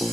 Ну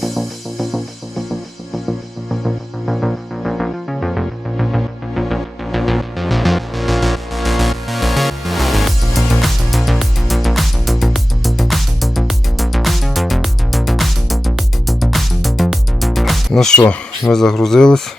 що, ми загрузились.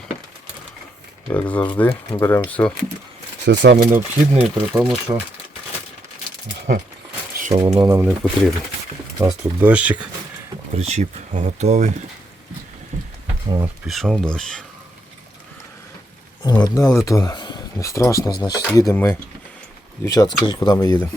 Як завжди, беремо все, все саме необхідне і при тому, що, що воно нам не потрібно. У нас тут дощик, причіп готовий. От, пішов дощ. От, ну, але то не страшно, значить їдемо ми. Дівчат, скажіть, куди ми їдемо?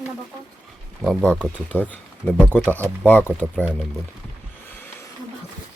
На бокот. На Бакоту, так? Не Бакота, а Бакота правильно буде.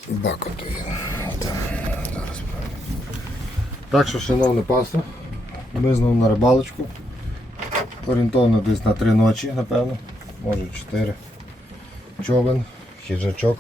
Бакоту їдемо. Зараз. Так що, шановне панство, ми знову на рибалочку. Орієнтовно десь на три ночі, напевно. Може чотири. Човен, хижачок.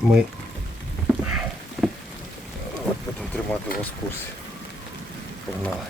Ми будемо тримати вас в курсі. Погнали.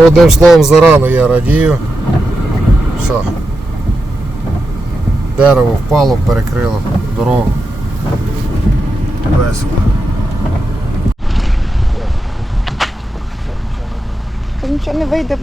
Одним словом, зарано я радію. Що? Дерево впало, перекрило дорогу. Весело. Та нічого не вийде.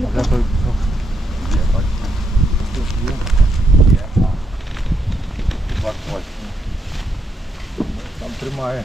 Там тримає.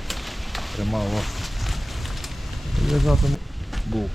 Тримав вас. Лежати не був.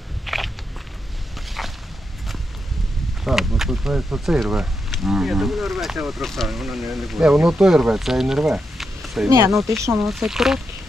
Так, ну тут то, то цей рве. Ні, то воно рветься от росами, воно не, не буде. Не, воно той рве, цей не рве. Цей Ні, ну ти що, ну це короткий.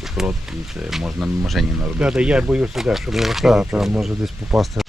Це короткий, це можна машині наробити. Да, да, я боюся, да, щоб не Так, так, може десь попасти.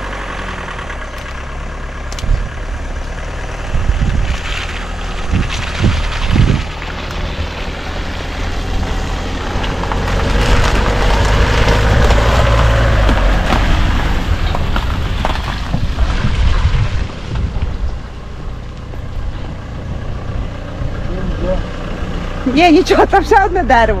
Ні, нічого, там ще одне дерево.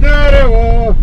Дерево!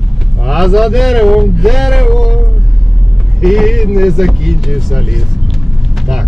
А за деревом дерево! Не закінчився ліс. Так.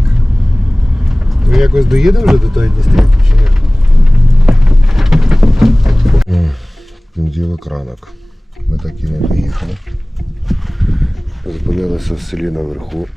Ми якось доїдемо вже до тої дістрівки чи ні? Понеділок ранок. Ми так і не доїхали. Зупинилися в селі наверху.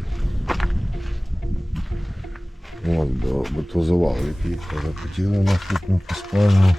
От, бо, бо то завал який захотіли нас тут ми поспали.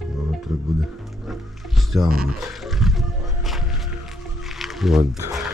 Зараз треба буде стягувати. От,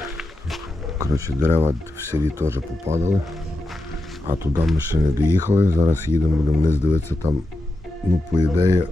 коротше, дерева в селі теж попадали. А туди ми ще не доїхали. Зараз їдемо, будемо вниз дивитися там, ну, по ідеї,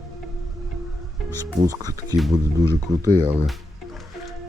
спуск такий буде дуже крутий, але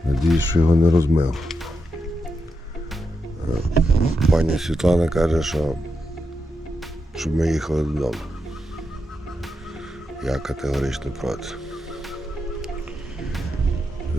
надіюсь, що його не розмив. Е, Пані Світлана каже, що щоб ми їхали додому. Я категорично проти.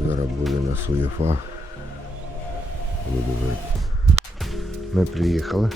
Зараз буде на суєфа. Видно. Ми приїхали.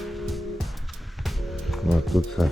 Ну, тут все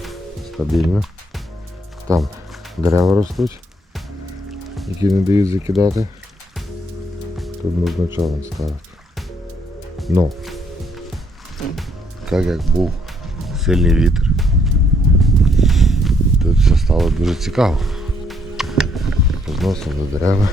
стабільно. Там дерева ростуть, які не дають закидати. Тут можна човен ставити. Ну, так як був сильний вітер, тут все стало дуже цікаво. Позносили дерева.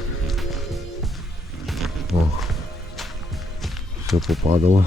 Все попадало.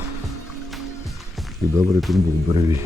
І добре тут був буревій.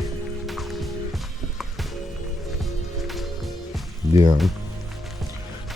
Ідеально.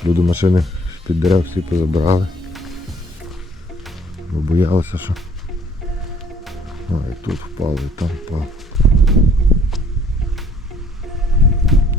Люди машини з-під дерев всі позабирали. Бо боялися, що. А, і тут впало, і там впав.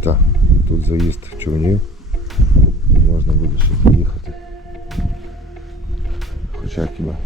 Так, тут заїзд човнів. Можна буде ще поїхати. Хоча хіба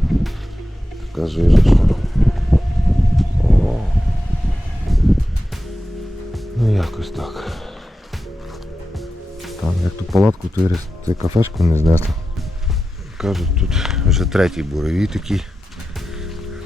така жижа, що. О. Ну якось так. Там як ту палатку, то це кафешку не знесло. Кажуть, тут вже третій буревій такий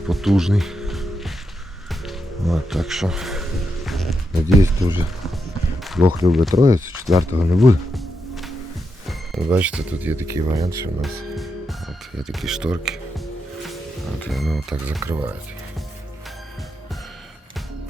потужний. От, так що надіюсь, то вже Бог любить троїцю, четвертого не буде. Бачите, тут є такий варіант, що у нас от є такі шторки. От вони отак закривають.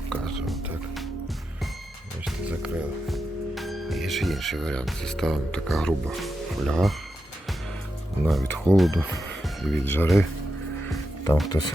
Покажу отак. Бачите, закрили. Є ще інший варіант. Це ставимо така груба фольга. Вона від холоду від жари. Там хтось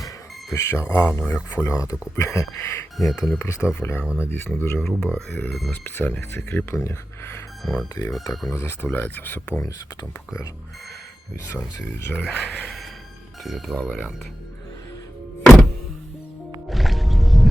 пищав, а, ну як фольга таку. бля». Ні, то не проста фольга, вона дійсно дуже груба на спеціальних цих кріпленнях. От, і отак вона заставляється все повністю, потім покажу. Від сонця, від жари. Це два варіанти.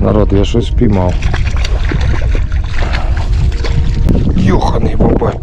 Народ, я щось піймав. Йоханий бабай.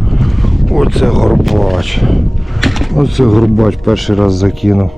Оце горбач. Оце горбач перший раз закинув.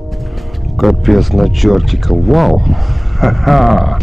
Капець на чортика. Вау! Ха-ха!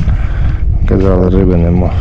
Казали, риби нема.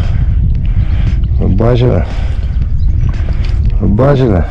Ви бачили? Ви бачили?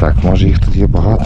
Так, може їх тут є багато.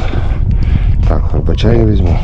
Так, горбача я візьму.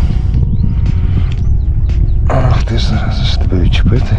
Ах, ти ж зараз тебе відчепити.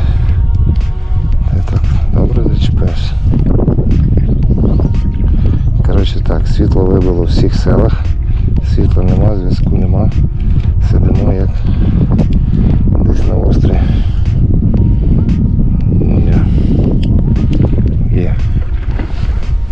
Ти так добре зачепився. Коротше так, світло вибило в всіх селах. Світла нема, зв'язку нема. Сидимо як десь на острові. Є.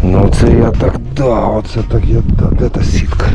Ну це я так, да, оце так я, да, де та сітка?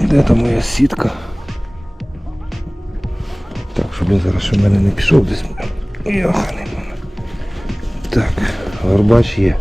Де та моя сітка? Так, щоб він зараз в мене не пішов десь. Йоханий мене. Так, горбач є.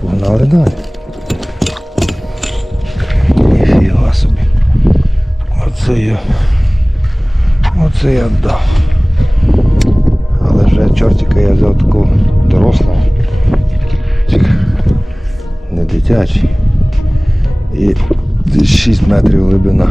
Погнали далі. Ніфіга собі. Оце я. Оце я дав. Але вже чортика я взяв такого дорослого. Не дитячий. І десь 6 метрів глибина.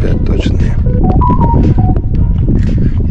5 точно є.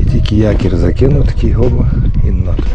І тільки якір закинув такий гоба і на тобі.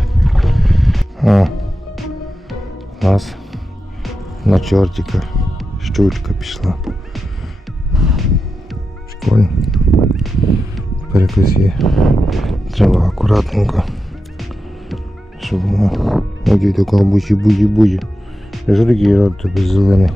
О, у нас на чортика щучка пішла. Тепер є. Треба акуратненько. Щоб вона. Ой, така бучі буді буді. Я рот тебе зелений.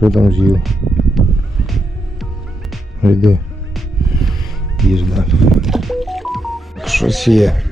Що там з'їв? Йди. Їж далі. Щось є.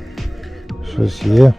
Щось є.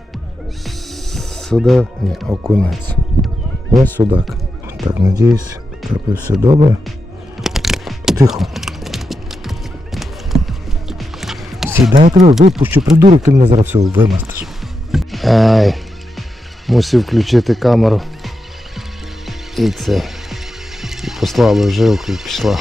Сюди. Ні, окунець. Ні, судак. Так, надіюсь, тебе все добре. Тихо. Сідай, я тебе випущу, придурок, ти мене зараз все вимастиш. Ай, мусив включити камеру. І це. І послабив жилку і пішла.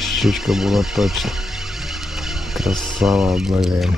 Щучка була точно. Красава, блин.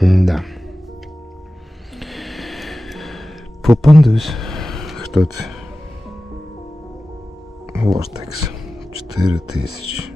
Да. Попандусь. Хто це? Vortex 4000.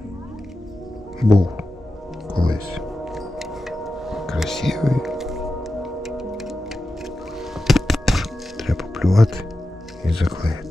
Був колись. Красивий. Треба плювати і заклеїти.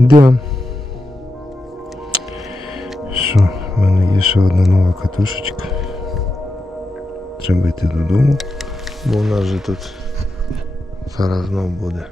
Да. Що, в мене є ще одна нова катушечка. Треба йти додому, бо у нас же тут зараз знов буде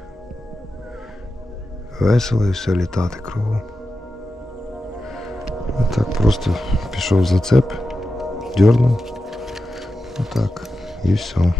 весело і все літати кругом. Отак просто пішов зацеп, дернув. Отак. І все.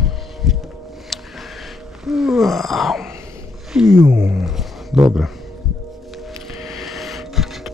Вау. Добре.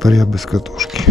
Тепер я без катушки.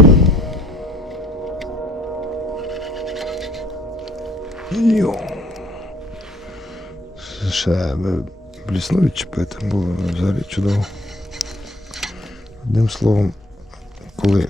Йо. Ще блісну відчепити, було взагалі чудово. Одним словом, коли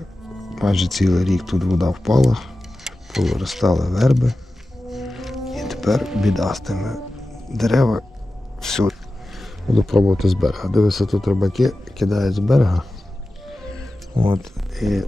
майже цілий рік тут вода впала, повиростали верби, і тепер біда з тими дерева все. Буду пробувати з берега. Дивися, тут рибаки кидають з берега. От, і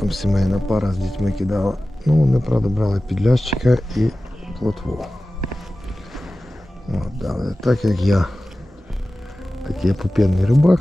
там сімейна пара з дітьми кидала. Ну, вони, правда, брали підлящика і плотву. От, але так як я такий поп'яний рибак,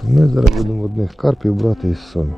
то ми зараз будемо одних карпів брати із соми.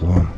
З вами.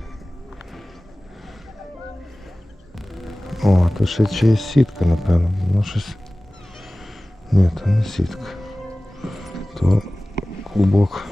О, то ще чиясь сітка, напевно. Ну щось. Ні, то не сітка. То клубок.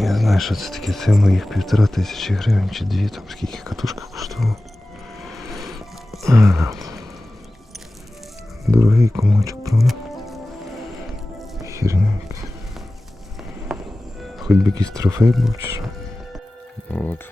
Я знаю, що це таке. Це моїх півтора тисячі гривень чи дві, там скільки катушка коштувала. Дорогий комочок, правда? Херня. яка. Хоч би якийсь трофей був чи що. От.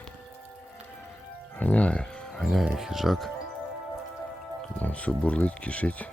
Ганяє, ганяє хижак. Тут все бурлить, кишить.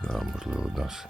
Да, можливо, дасть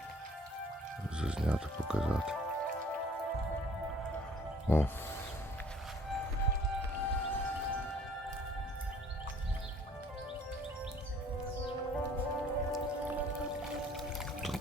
зазняти, показати. О.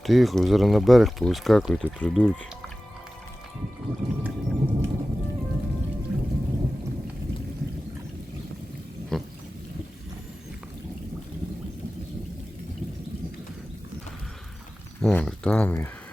Тихо, зараз на берег повискакуйте, придурки. Вон там і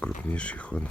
крупніший ход.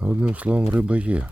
Одним словом, риба є.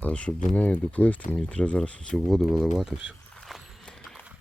Але щоб до неї доплисти, мені треба зараз оцю воду виливати все.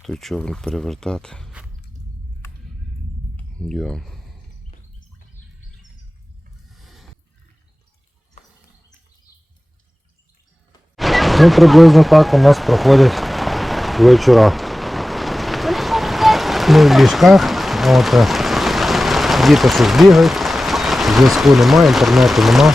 Той човен перевертати. Йо. Ну, приблизно так у нас проходять вечора. Ми в ліжках, от, е, діти щось бігають, зв'язку немає, інтернету нема.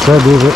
Все дуже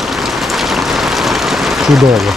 чудово.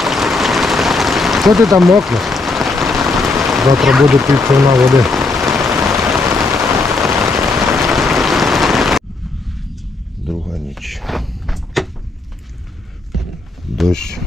Що ти там мокнеш? Завтра буде півтона води. Друга ніч. Дощ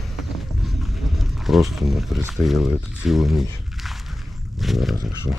просто лити цілу ніч. Зараз, якщо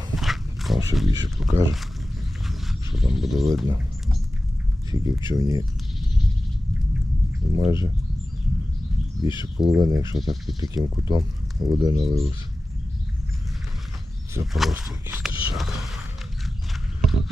там ще більше покажу, що там буде видно, скільки в човні майже більше половини, якщо так під таким кутом води налилося. Це просто якийсь трешак.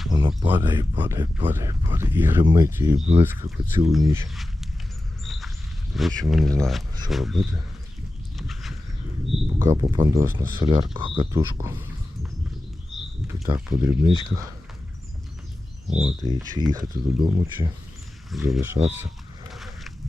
Воно падає, падає, падає, падає і гримить, і блискавка цілу ніч. Коротше, ми не знаємо, що робити. Поки попандос на солярку, катушку. І так по дрібничках. От, і чи їхати додому, чи залишатися.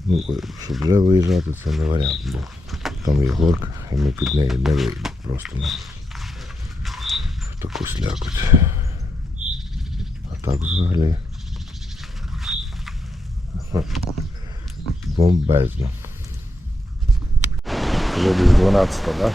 Ну, щоб вже виїжджати, це не варіант, бо там є горка, і ми під неї не вийдемо просто на таку слякоть. А так взагалі. Бомбезно. Вже десь 12, так? Да?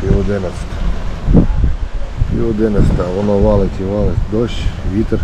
Пів одинадцята. Пів одинадцята. Воно валить і валить. Дощ, вітер,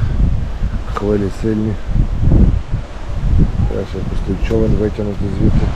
хвилі сильні. Треба ще той човен витягнути звідти.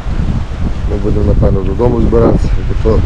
Ми будемо напевно додому збиратися, бо то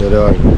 нереально.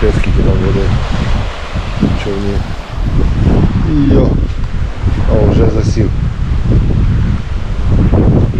Те, скільки нам води човні. Йо. О, вже засів.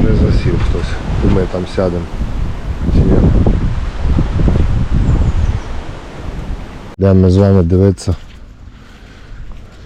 Вже засів хтось. Думаю, там сядемо. Йдемо з вами дивитися,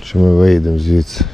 чи ми виїдемо звідси.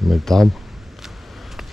Ми там.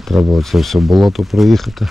Треба оце все болото проїхати.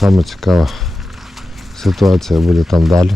Саме цікава ситуація буде там далі.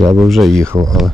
Я би вже їхав, але.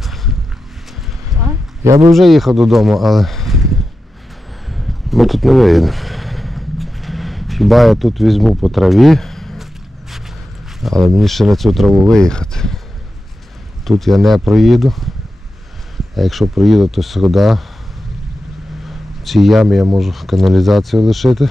Я би вже їхав додому, але ми тут не виїдемо. Хіба я тут візьму по траві, але мені ще на цю траву виїхати. Тут я не проїду. А якщо проїду, то сюди. В цій ямі я можу каналізацію лишити.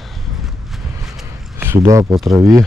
Сюди по траві.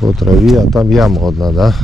По траві, а там яма одна, так? Да?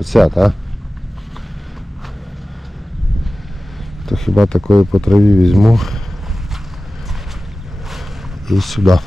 Оця, так? То хіба такої по траві візьму і сюди.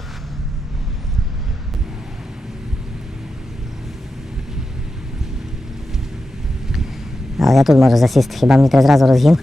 Але я тут можу засісти, хіба мені треба зразу розгін,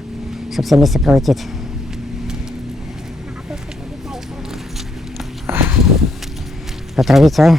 щоб це місце пролетіти. По траві цього.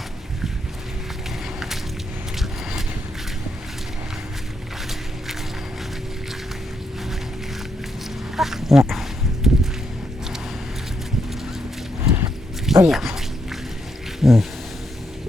Ой,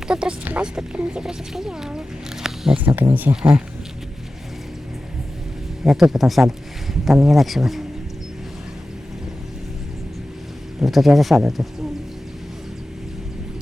Тут трошечки, тут камінці трошечки є, але Де там камінці? А? Я тут потім сяду. Там мені легше буде. Бо тут я засяду тут.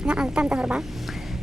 ну, а там до горба.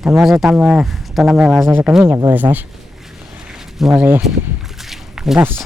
Та може там е, то намила аж каміння були, знаєш. Може і вдасться.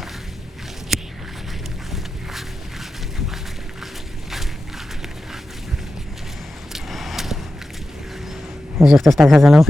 Вже хтось так газанув.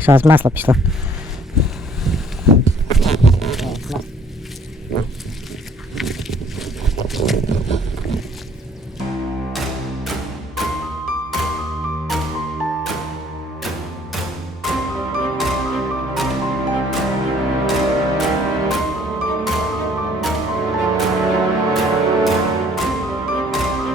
Що аж масло пішло.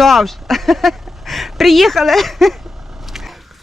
Все. Приїхали.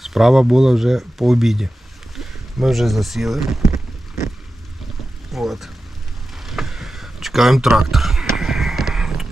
Справа була вже по обіді. Ми вже засіли. От. Чекаємо трактор.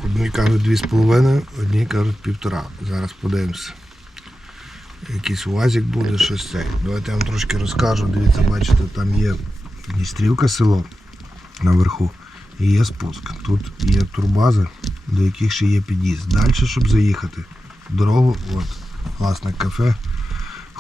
Одні кажуть 2,5, одні кажуть півтора. Зараз подивимося. Якийсь УАЗик буде, щось це. Давайте я вам трошки розкажу. Дивіться, бачите, там є Дністрівка село наверху і є спуск. Тут є турбази, до яких ще є під'їзд. Далі, щоб заїхати, дорогу, от, власник кафе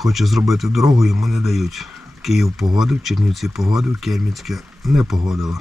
хоче зробити дорогу, йому не дають. Київ погодив, Чернівці погодив, Кельміцьке не погодило.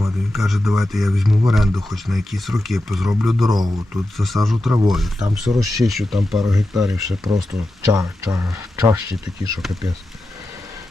От, він каже, давайте я візьму в оренду хоч на якісь роки, позроблю дорогу, тут засажу травою. Там все розчищу, там пару гектарів ще просто ча, ча, чащі такі, що капець.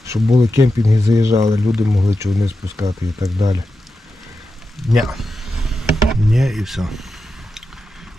щоб були кемпінги, заїжджали, люди могли човни спускати і так далі. Ні. Ні і все.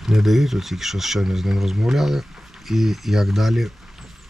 Не дають, от тільки що щойно з ним розмовляли. І як далі,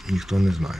ніхто не знає.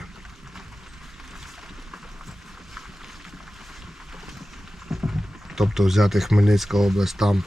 Тобто взяти Хмельницька область там,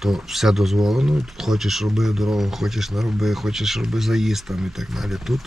то все дозволено. Хочеш роби дорогу, хочеш не роби, хочеш роби заїзд там і так далі. Тут,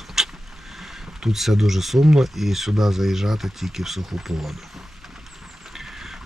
тут все дуже сумно і сюди заїжджати тільки в суху погоду.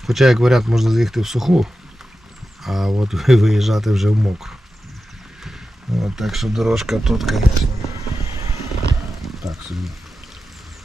Хоча, як варіант, можна заїхати в суху, а от виїжджати вже в мокру. От, так що дорожка тут, звісно. Так собі.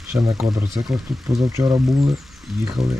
Ще на квадроциклах тут позавчора були, їхали.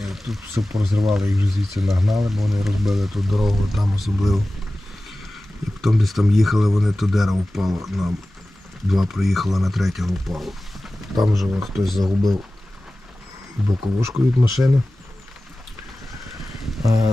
Е, Тут все порозривали, їх вже звідси нагнали, бо вони розбили ту дорогу там особливо. І потім десь там їхали, вони то дерево впало. На два проїхало, на третього впало. Там вже хтось загубив боковушку від машини.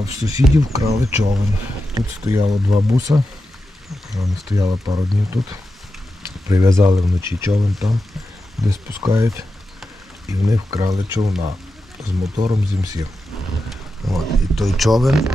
В сусідів вкрали човен. Тут стояло два буса. Вони стояли пару днів тут. Прив'язали вночі човен там, де спускають. І вони вкрали човна з мотором зі всім. От. І той човен,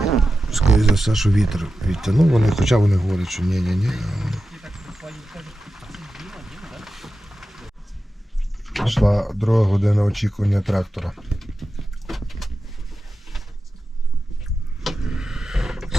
скоріше за все, що вітер відтягнув. Вони, хоча вони говорять, що ні-ні-ні. Пішла друга година очікування трактора.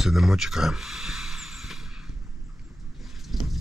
Сидимо, чекаємо.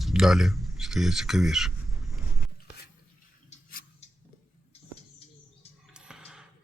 Далі стає цікавіше.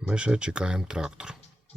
Ми ще чекаємо трактор.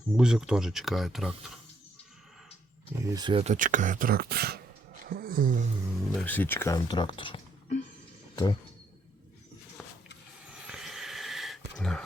Бузик теж чекає трактор. І Свята чекає трактор. М, Ми всі чекаємо трактор. Так? Да.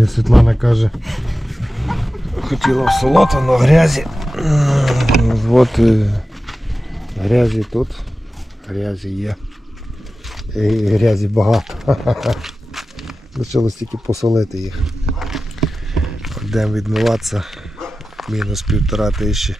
Пані Світлана каже, хотіла в солоту, але грязі. От е, грязі тут, грязі є. І грязі багато. Лишилось тільки посолити їх. Йдемо відмиватися. Мінус півтора тисячі.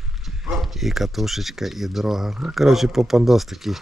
І катушечка, і дорога. Ну, коротше, попандос такий.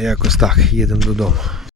Якось так, їдемо додому.